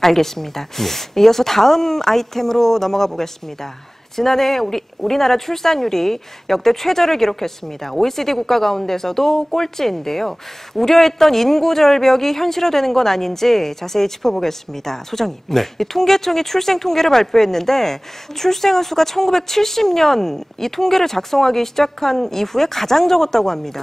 알겠습니다. 이어서 다음 아이템으로 넘어가 보겠습니다. 지난해 우리 우리나라 출산율이 역대 최저를 기록했습니다. OECD 국가 가운데서도 꼴찌인데요. 우려했던 인구 절벽이 현실화되는 건 아닌지 자세히 짚어보겠습니다. 소장님. 네. 이 통계청이 출생 통계를 발표했는데 출생아 수가 1970년 이 통계를 작성하기 시작한 이후에 가장 적었다고 합니다.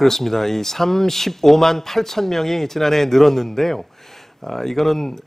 그렇습니다. 이 35만 8천 명이 지난해 늘었는데요. 아, 이거는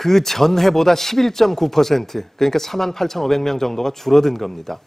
그 전해보다 11.9% 그러니까 4만 8,500명 정도가 줄어든 겁니다.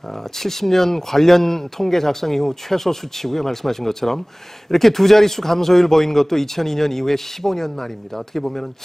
아, 70년 관련 통계 작성 이후 최소 수치고요. 말씀하신 것처럼 이렇게 두 자릿수 감소율 보인 것도 2002년 이후에 15년 만입니다. 어떻게 보면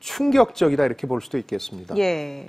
충격적이다 이렇게 볼 수도 있겠습니다. 예.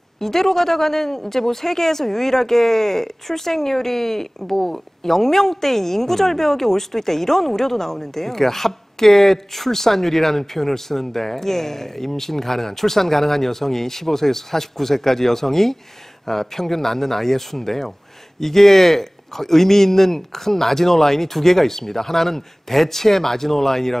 이대로 가다가는 이제 뭐 세계에서 유일하게 출생률이 뭐 0명대인 인구 절벽이 올 수도 있다 이런 우려도 나오는데요. 그러니까 합 계 출산율이라는 표현을 쓰는데 예. 에, 임신 가능한 출산 가능한 여성이 15세에서 49세까지 여성이 아, 평균 낳는 아이의 수인데요. 이게 거- 의미 있는 큰 마지노 라인이 두 개가 있습니다. 하나는 대체 마지노 라인이라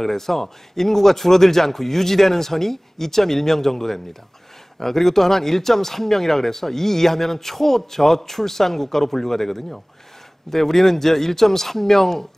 그래서 인구가 줄어들지 않고 유지되는 선이 2.1명 정도 됩니다. 아, 그리고 또 하나는 1.3명이라 그래서 이 이하면은 초저출산 국가로 분류가 되거든요. 근데 우리는 이제 1.3명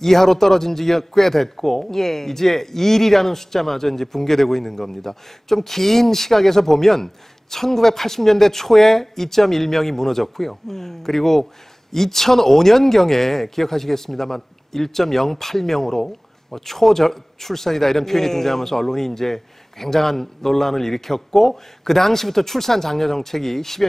이하로 떨어진 지가 꽤 됐고 예. 이제 1이라는 숫자마저 이제 붕괴되고 있는 겁니다. 좀 긴 시각에서 보면 1980년대 초에 2.1명이 무너졌고요. 그리고 2005년경에 기억하시겠습니다만 1.08명으로 뭐 초출산이다 이런 표현이 예. 등장하면서 언론이 이제 굉장한 논란을 일으켰고 그 당시부터 출산 장려 정책이 10여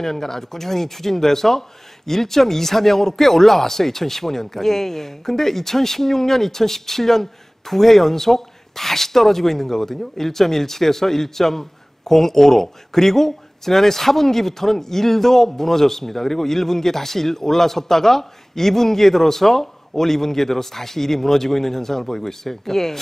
년간 아주 꾸준히 추진돼서 1.24명으로 꽤 올라왔어요. 2015년까지. 예, 예. 근데 2016년, 2017년 두 해 연속 다시 떨어지고 있는 거거든요. 1.17에서 1.05로. 그리고 지난해 4분기부터는 1도 무너졌습니다. 그리고 1분기에 다시 일- 올라섰다가 2분기에 들어서 올 2분기에 들어서 다시 1이 무너지고 있는 현상을 보이고 있어요. 그러니까 예.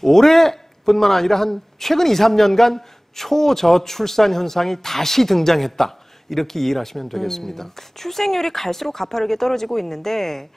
올해뿐만 아니라 한 최근 2, 3년간 초저출산 현상이 다시 등장했다. 이렇게 이해를 하시면 되겠습니다. 출생률이 갈수록 가파르게 떨어지고 있는데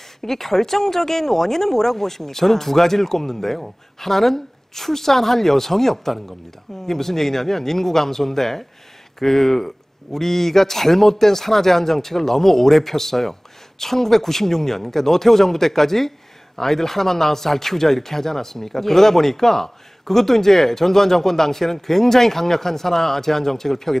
이게 결정적인 원인은 뭐라고 보십니까? 저는 두 가지를 꼽는데요. 하나는 출산할 여성이 없다는 겁니다. 이게 무슨 얘기냐면 인구 감소인데 그 우리가 잘못된 산하 제한 정책을 너무 오래 폈어요. 1996년 그러니까 노태우 정부 때까지 아이들 하나만 낳아서 잘 키우자 이렇게 하지 않았습니까? 예. 그러다 보니까 그것도 이제 전두환 정권 당시에는 굉장히 강력한 산하 제한 정책을 펴게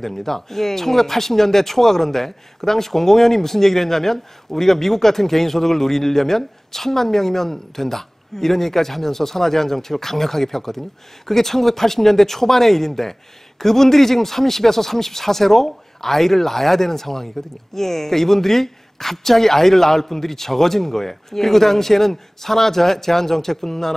됩니다. 예, 예. 1980년대 초가 그런데 그 당시 공공연히 무슨 얘기를 했냐면 우리가 미국 같은 개인 소득을 누리려면 천만 명이면 된다. 이런 얘기까지 하면서 산하 제한 정책을 강력하게 폈거든요. 그게 1980년대 초반의 일인데 그분들이 지금 30에서 34세로 아이를 낳아야 되는 상황이거든요. 예. 그러니까 이분들이 갑자기 아이를 낳을 분들이 적어진 거예요. 예, 그리고 그 예. 당시에는 산하 제- 제한 정책뿐만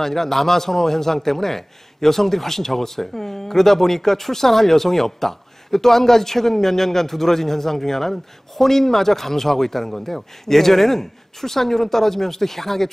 아니라 남아 선호 현상 때문에 여성들이 훨씬 적었어요. 음. 그러다 보니까 출산할 여성이 없다. 또 한 가지 최근 몇 년간 두드러진 현상 중에 하나는 혼인마저 감소하고 있다는 건데요. 네. 예전에는 출산율은 떨어지면서도 희한하게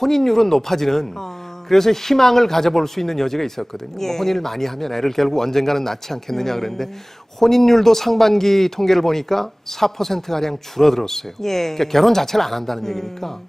혼인율은 높아지는 아. 그래서 희망을 가져볼 수 있는 여지가 있었거든요. 뭐 예. 음. 혼인을 많이 하면 애를 결국 언젠가는 낳지 않겠느냐 그랬는데 혼인율도 상반기 통계를 보니까 4%가량 줄어들었어요. 예. 음. 그러니까 결혼 자체를 안 한다는 얘기니까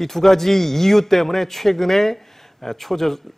이 두 가지 이유 때문에 최근에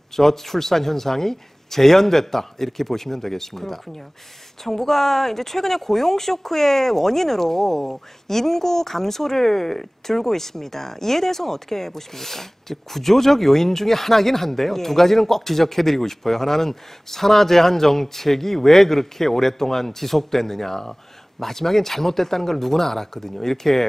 초저출산 현상이 재현됐다 이렇게 보시면 되겠습니다. 그렇군요. 정부가 이제 최근에 고용 쇼크의 원인으로 인구 감소를 들고 있습니다. 이에 대해서는 어떻게 보십니까? 구조적 요인 중에 하나긴 한데요. 예. 두 가지는 꼭 지적해드리고 싶어요. 하나는 산하 제한 정책이 왜 그렇게 오랫동안 지속됐느냐. 마지막엔 잘못됐다는 걸 누구나 알았거든요. 이렇게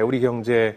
우리 경제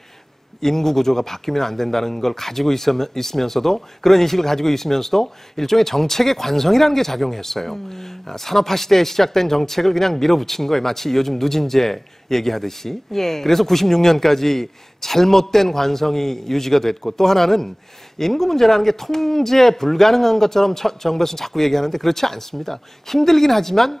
인구 구조가 바뀌면 안 된다는 걸 가지고 있으면, 있으면서도 그런 인식을 가지고 있으면서도 일종의 정책의 관성이라는 게 작용했어요. 아, 산업화 시대에 시작된 정책을 그냥 밀어붙인 거예요. 마치 요즘 누진제 얘기하듯이. 예. 그래서 96년까지 잘못된 관성이 유지가 됐고 또 하나는 인구 문제라는 게 통제 불가능한 것처럼 처- 정부에서는 자꾸 얘기하는데 그렇지 않습니다. 힘들긴 하지만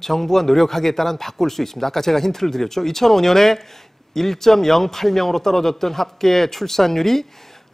정부가 노력하기에 따라 바꿀 수 있습니다. 아까 제가 힌트를 드렸죠. 2005년에 1.08명으로 떨어졌던 합계 출산율이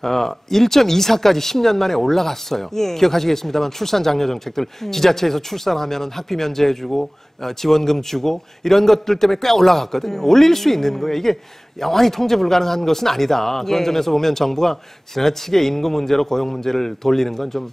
어, 1.24까지 10년 만에 올라갔어요. 예. 기억하시겠습니다만 출산 장려 정책들 지자체에서 출산하면은 학비 면제해주고 어, 지원금 주고 이런 것들 때문에 꽤 올라갔거든요. 올릴 수 있는 거예요. 이게 영원히 통제 불가능한 것은 아니다. 그런 예. 점에서 보면 정부가 지나치게 인구 문제로 고용 문제를 돌리는 건 좀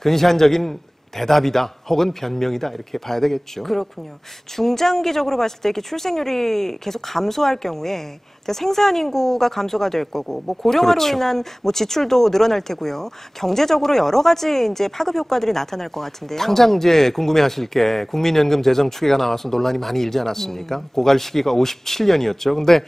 근시안적인 대답이다 혹은 변명이다 이렇게 봐야 되겠죠. 그렇군요. 중장기적으로 봤을 때 이렇게 출생률이 계속 감소할 경우에 그러니까 생산 인구가 감소가 될 거고 뭐 고령화로 그렇죠. 인한 뭐 지출도 늘어날 테고요. 경제적으로 여러 가지 이제 파급 효과들이 나타날 것 같은데요. 당장 이제 궁금해하실 게 국민연금 재정 추계가 나와서 논란이 많이 일지 않았습니까? 음. 고갈 시기가 57년이었죠. 근데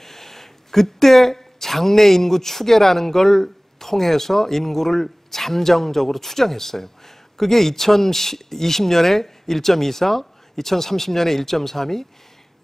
그때 장래 인구 추계라는 걸 통해서 인구를 잠정적으로 추정했어요. 그게 2020년에 1.24, 2030년에 1.32,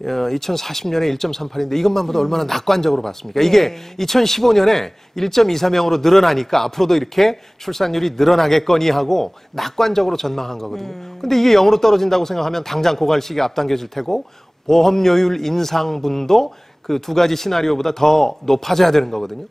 어, 2040년에 1.38인데 이것만 봐도 얼마나 낙관적으로 봤습니까? 이게 네. 2015년에 1.23명으로 늘어나니까 앞으로도 이렇게 출산율이 늘어나겠거니 하고 낙관적으로 전망한 거거든요. 근데 이게 0으로 떨어진다고 생각하면 당장 고갈 시기 앞당겨 질 테고 보험료율 인상분도 그 두 가지 시나리오보다 더 높아져야 되는 거거든요.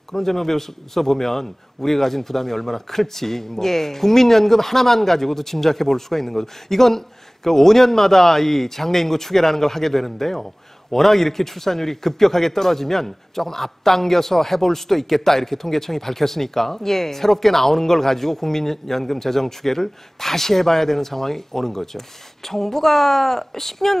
그런 점에서 보면 우리가 가진 부담이 얼마나 클지 뭐 예. 국민연금 하나만 가지고도 짐작해 볼 수가 있는 거죠. 이건 그 5년마다 이 장래 인구 추계라는 걸 하게 되는데요. 워낙 이렇게 출산율이 급격하게 떨어지면 조금 앞당겨서 해볼 수도 있겠다 이렇게 통계청이 밝혔으니까 예. 새롭게 나오는 걸 가지고 국민연금 재정 추계를 다시 해봐야 되는 상황이 오는 거죠. 정부가 10년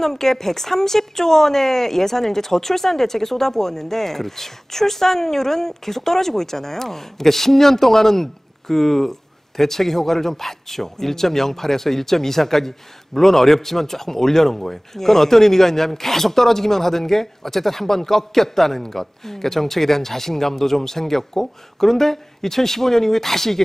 넘게 130조 원의 예산을 이제 저출산 대책에 쏟아부었는데 그렇죠. 출산율은 계속 떨어지고 있잖아요. 그러니까 10년 동안은 그 대책의 효과를 좀 봤죠. 음. 1.08에서 1.24까지 물론 어렵지만 조금 올려놓은 거예요. 그건 예. 어떤 의미가 있냐면 계속 떨어지기만 하던 게 어쨌든 한 번 꺾였다는 것. 음. 그러니까 정책에 대한 자신감도 좀 생겼고 그런데 2015년 이후에 다시 이게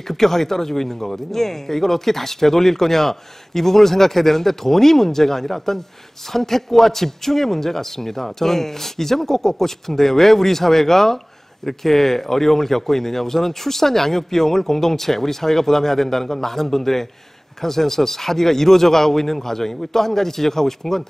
급격하게 떨어지고 있는 거거든요. 예. 그러니까 이걸 어떻게 다시 되돌릴 거냐 이 부분을 생각해야 되는데 돈이 문제가 아니라 어떤 선택과 집중의 문제 같습니다. 저는 예. 이 점을 꼭 꼽고 싶은데 왜 우리 사회가 이렇게 어려움을 겪고 있느냐. 우선은 출산 양육 비용을 공동체, 우리 사회가 부담해야 된다는 건 많은 분들의 컨센서스 합의가 이루어져 가고 있는 과정이고 또 한 가지 지적하고 싶은 건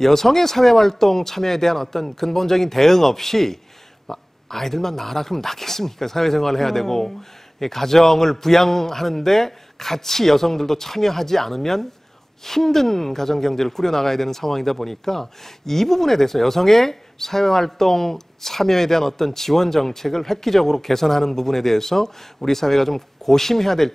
여성의 사회활동 참여에 대한 어떤 근본적인 대응 없이 막 아이들만 낳아라 그러면 낳겠습니까? 사회생활을 해야 되고 이 가정을 부양하는데 같이 여성들도 참여하지 않으면 힘든 가정 경제를 꾸려나가야 되는 상황이다 보니까 이 부분에 대해서 여성의 사회활동 참여에 대한 어떤 지원 정책을 획기적으로 개선하는 부분에 대해서 우리 사회가 좀 고심해야 될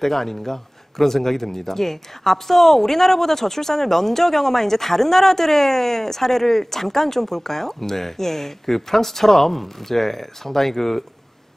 때가 아닌가 그런 생각이 듭니다. 예. 앞서 우리나라보다 저출산을 먼저 경험한 이제 다른 나라들의 사례를 잠깐 좀 볼까요? 네. 예. 그 프랑스처럼 이제 상당히 그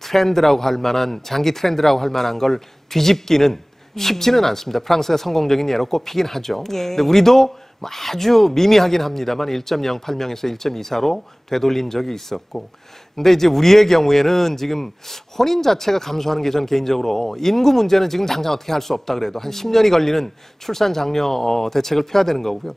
트렌드라고 할 만한 장기 트렌드라고 할 만한 걸 뒤집기는 쉽지는 않습니다. 프랑스가 성공적인 예로 꼽히긴 하죠. 예. 근데 우리도 뭐 아주 미미하긴 합니다만 1.08명에서 1.24로 되돌린 적이 있었고. 근데 이제 우리의 경우에는 지금 혼인 자체가 감소하는 게 전 개인적으로 인구 문제는 지금 당장 어떻게 할 수 없다 그래도 한 10년이 걸리는 출산 장려 어, 대책을 펴야 되는 거고요.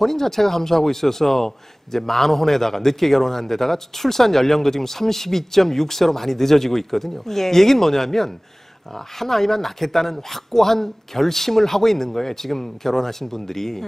혼인 자체가 감소하고 있어서 이제 만혼에다가 늦게 결혼한 데다가 출산 연령도 지금 32.6세로 많이 늦어지고 있거든요. 예. 이 얘기는 뭐냐면 아, 한 아이만 낳겠다는 확고한 결심을 하고 있는 거예요. 지금 결혼하신 분들이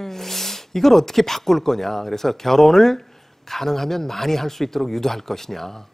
이걸 어떻게 바꿀 거냐. 그래서 결혼을 가능하면 많이 할 수 있도록 유도할 것이냐.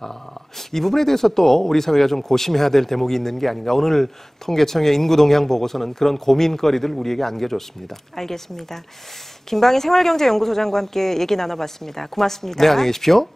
아, 이 부분에 대해서 또 우리 사회가 좀 고심해야 될 대목이 있는 게 아닌가. 오늘 통계청의 인구 동향 보고서는 그런 고민거리들 우리에게 안겨줬습니다. 알겠습니다. 김방희 생활경제연구소장과 함께 얘기 나눠봤습니다. 고맙습니다. 네, 안녕히 계십시오.